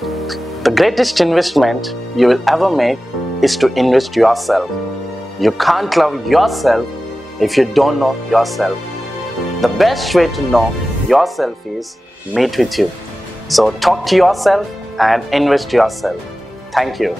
The greatest investment you will ever make is to invest yourself. You can't love yourself if you don't know yourself. The best way to know yourself is meet with you. So talk to yourself and invest yourself. Thank you.